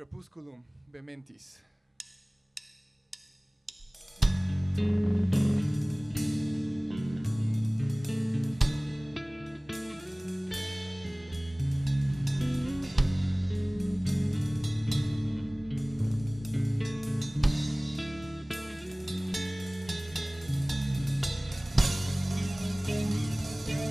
crepusculum bementis.